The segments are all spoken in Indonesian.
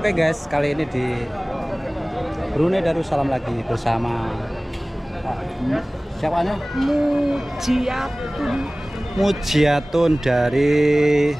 Oke guys, kali ini di Brunei Darussalam lagi bersama Pak- siapa nya? Mujiatun Mujiatun dari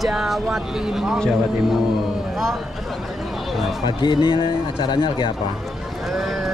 Jawa Timur. Jawa Timur. Nah, pagi ini acaranya lagi apa?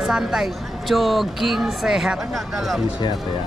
Santai, jogging sehat. Ini sehat ya.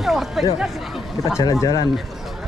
Yuk, kita jalan-jalan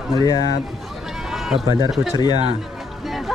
melihat ke Bandar Kuceria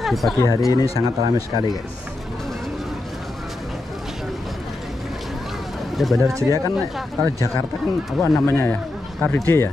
di pagi hari ini sangat ramai sekali guys. Ya Bandar Kuceria kan kalau Jakarta kan apa namanya ya? Day ya?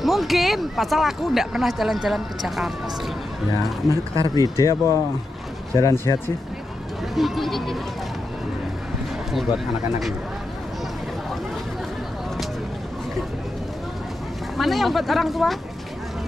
Mungkin, pasal aku enggak pernah jalan-jalan ke Jakarta sih. Ya, Car Free Day apa jalan sehat sih? Ini buat anak-anak ini. Mana yang buat orang tua?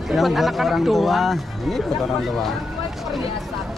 Yang buat buat orang tua, doang. ini buat orang tua.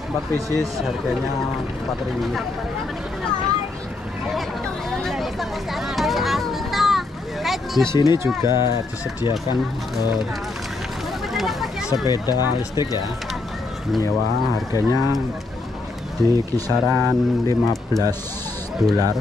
Empat pieces harganya empat ribu. Di sini juga disediakan eh, sepeda listrik ya, menyewa harganya di kisaran 15 dolar.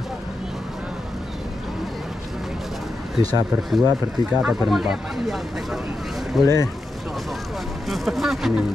Bisa berdua, bertiga atau berempat. Boleh. Hmm.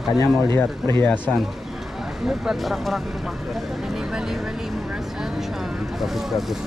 Makanya mau lihat perhiasan. Ini buat orang-orang rumah. Ini bali-bali murah. Bagus-bagus.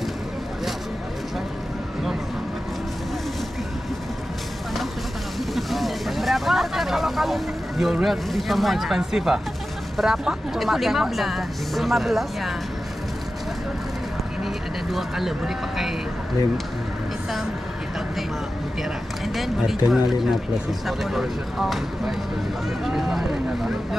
Berapa harga kalau kalian Your rate this one more expensive ah? berapa? Cuma Itu tengok 15. saja. 15. Ya. Ada dua color, boleh pakai Lim hitam, hitam teh, mutiara. And then boleh harganya jual 15 ya. 10. Oh.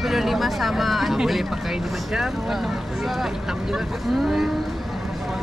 25 sama anting. Boleh pakai di macam, boleh juga hitam juga.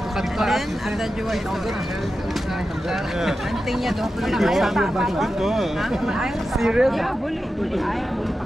Tukar And tukar. then ada juga itu. Antingnya 25 sama. Hah? Serius? Ya, boleh. Boleh. Air boleh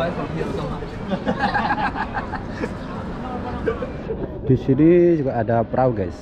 Di sini juga ada perahu guys.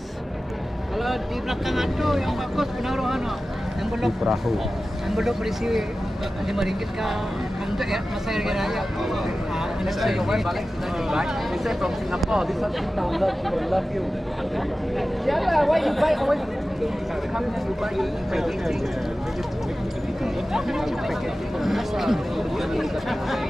Kalau di belakang itu yang bagus penaruh ano, yang Di belum perahu. yang belum berisi lima ringgit ke untuk ya masa hari raya. Ah, ada saya from Singapore. This one from love you, love you. Yeah, why you buy always Come to Dubai, packaging.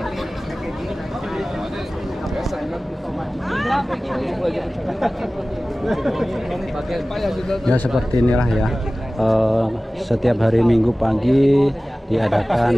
Ya seperti inilah ya. Eh, setiap hari Minggu pagi diadakan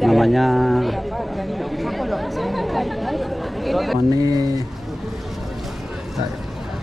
namanya ini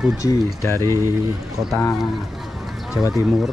Puji dari kota Jawa Timur.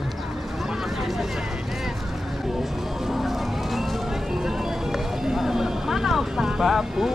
Babu.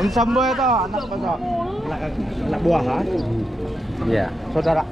Ensemble itu anak pasal. Anak, anak buah ha? Ya, Saudara.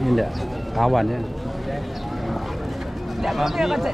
ini enggak kawan ya.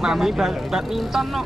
Mami bad- badminton no.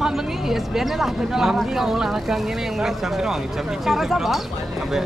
Mami ini ya sebenarnya lah benar Mami olahraga ini yang mulai jam berapa? Jam 7. Cara siapa? Sampai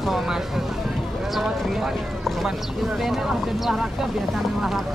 sama Mas.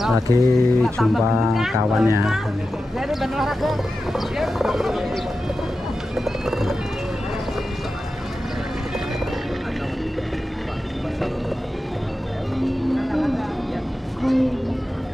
Lagi jumpa kawannya.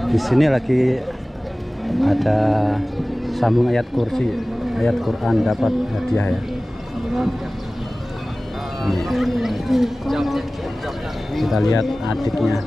Di sini lagi ada sambung ayat kursi, ayat Quran dapat hadiah ya. Ini. Kita lihat adiknya.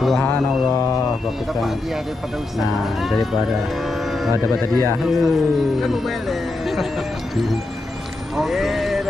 Subhanallah Bapak Nah daripada oh, dapat Hei.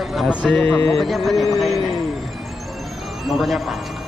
Asik Mau beli apa?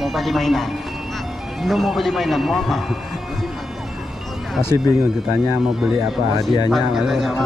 Mau beli mainan? Lu mau beli mainan, mau apa? Masih bingung ditanya mau beli apa hadiahnya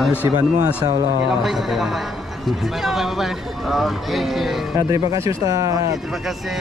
Musibanmu Masya Allah. Bye bye bye bye. Oke. Ya, terima kasih Oke, Ustaz. terima kasih.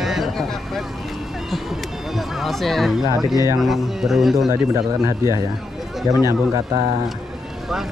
Terima kasih. Inilah adiknya yang beruntung tadi mendapatkan hadiah ya. Dia menyambung kata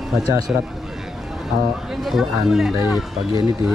baca surat Al-Quran dari pagi ini di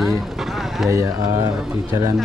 biaya eh, di jalan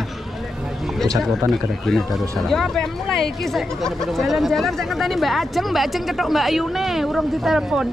pusat kota negara Brunei Darussalam. Ya apa yang mulai iki jalan-jalan saya ngenteni Mbak Ajeng, Mbak Ajeng ketok Mbak Ayune urung ditelepon.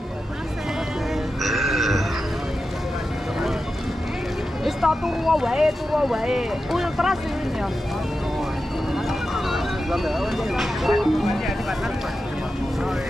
Wis tak turu wae, turu wae. Ultra sih ini ya.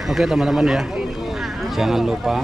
Oke teman-teman ya, jangan lupa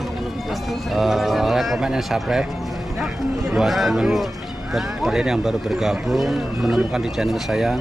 eh, like, comment, dan subscribe buat teman buat kalian yang baru bergabung menemukan di channel saya.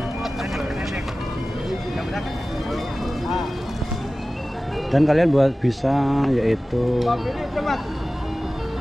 Dan kalian buat bisa yaitu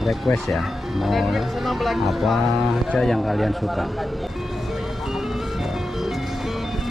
request ya mau apa aja yang kalian suka.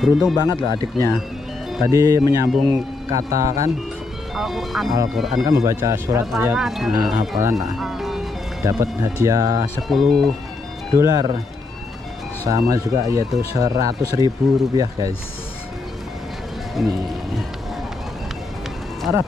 Beruntung banget loh adiknya. Tadi menyambung kata kan Al-Qur'an. Al-Quran kan membaca surat Hafalan. ayat nah, hafalan lah dapat hadiah 10 dolar. Sama juga yaitu 100 ribu rupiah guys. Ini. Arab.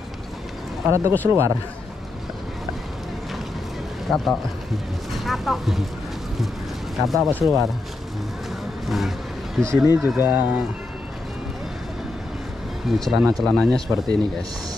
Arab toko keluar katok. Katok. kata apa keluar nah di sini juga celana-celananya seperti ini guys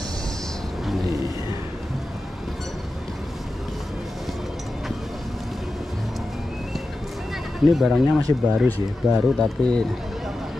ini barangnya masih baru sih baru tapi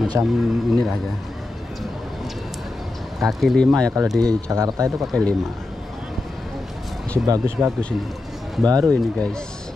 macam inilah ya. Kaki lima ya kalau di Jakarta itu kaki lima. Masih bagus-bagus ini. Baru ini guys.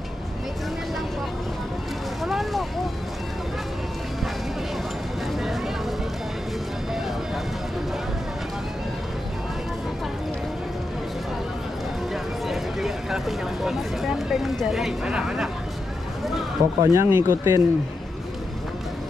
Kan pengen. Pokoknya ngikutin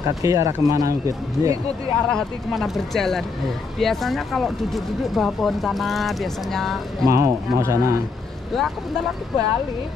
kaki arah ke mana ngikut iya Ikuti arah hati ke mana berjalan. Iya. Biasanya kalau duduk-duduk bawah pohon sana biasanya. mau mau sana Ya aku bentar lagi balik.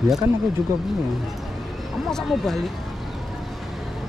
ya kan aku juga belum Kamu masa mau balik?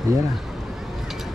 iyalah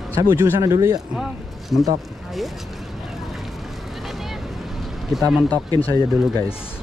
saya ujung sana dulu ya Oh, mentok ayo. kita mentokin saja dulu guys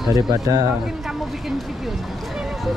daripada Mungkin kamu bikin video. Nggak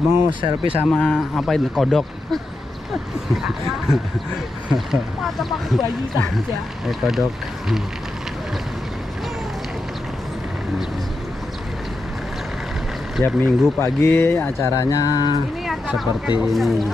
mau selfie sama apa ini kodok Macam aku bayi saja. eh kodok tiap minggu pagi acaranya Ini acara seperti oker-oker. ini.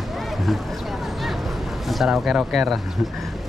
Acara oker-oker.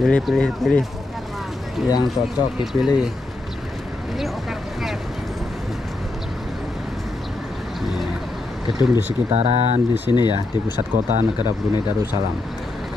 Pilih pilih pilih. Yang cocok dipilih. Ini oker-oker. gedung di sekitaran di sini ya di pusat kota negara Brunei Darussalam.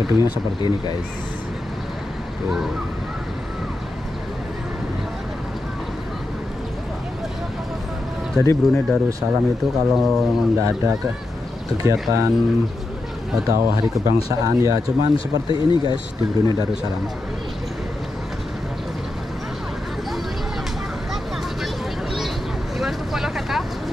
Gedungnya seperti ini guys. Tuh. Jadi Brunei Darussalam itu kalau nggak ada ke kegiatan atau hari kebangsaan ya cuman seperti ini guys di Brunei Darussalam.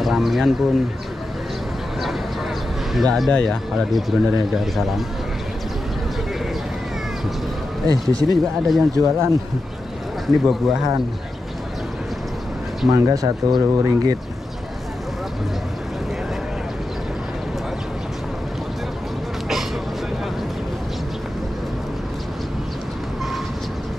Keramaian pun nggak ada ya kalau di Brunei Darussalam. Eh di sini juga ada yang jualan. Ini buah-buahan mangga satu ringgit.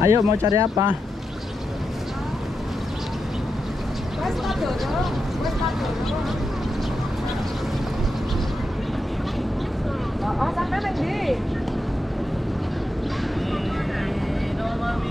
Ayo mau cari apa? Oh, sampai nang ndi?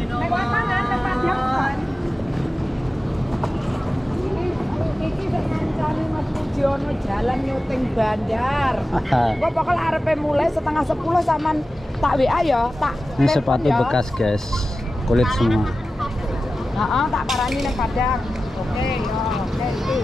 Nek lapangan, nek padang kan. Iki sing ngancani Mas Pujiono nyuting bandar. Gua bakal arepe mulai setengah sepuluh sama tak WA ya, tak ini sepatu ya. bekas guys kulit semua Heeh, tak parani nang Padang. Oke, yo, oke iki.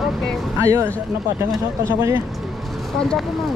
Oke. Ayo, no Padang karo sapa sih? Kancaku mau.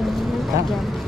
Ah,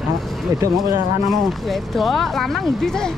ah, Wedok mau apa lanang mau? Wedok, lanang ndi sih?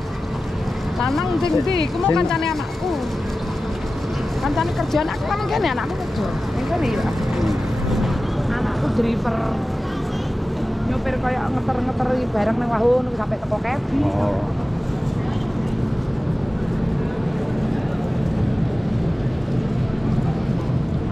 Lanang ndi ndi? Iku mau kancane anakku. Kancane kerjaan aku kan kene anakku kerja. Ning kene ya. Anakku driver. Nyopir kayak ngeter-ngeteri barang nang wahu nunggu sampai teko kebi. Oh.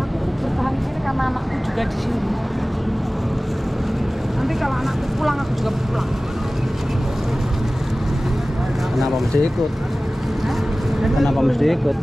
Aku bertahan di sini karena anakku juga di sini. Nanti kalau anakku pulang aku juga pulang. Kenapa mesti ikut? Kenapa mesti ikut?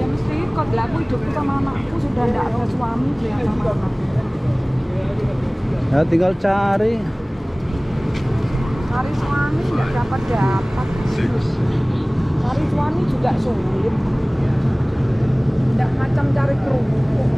Ya mesti ikut lah aku hidupku sama anakku sudah tidak ada suami dia sama anak. Ya tinggal cari. Cari suami nggak dapat dapat. Cari suami juga sulit. Tidak macam cari kerupuk.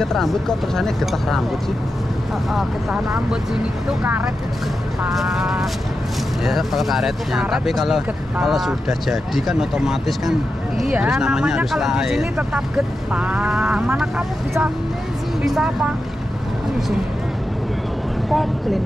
Ikat, ikat rambut kok terusannya getah rambut sih? Heeh, ketahan rambut sini itu karet itu getah. Ya kalau karetnya, Karet tapi kalau getah. kalau sudah jadi kan otomatis kan Iya, namanya namanya harus kalau di sini tetap getah. Mana kamu bisa bisa apa? Komplain.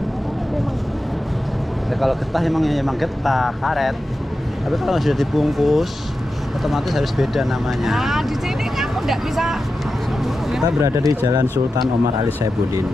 Ya, kalau getah emang emang getah karet. Tapi kalau sudah dibungkus otomatis harus beda namanya. Nah, di sini kamu nggak bisa. Kita berada di Jalan Sultan Omar Ali Saibuddin.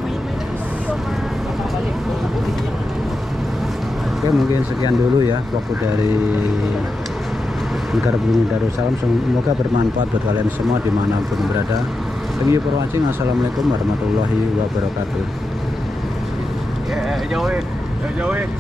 Oke mungkin sekian dulu ya waktu dari negara bumi Darussalam semoga bermanfaat buat kalian semua di mana pun berada thank you for watching assalamualaikum warahmatullahi wabarakatuh Eh, jauh eh. Jauh eh.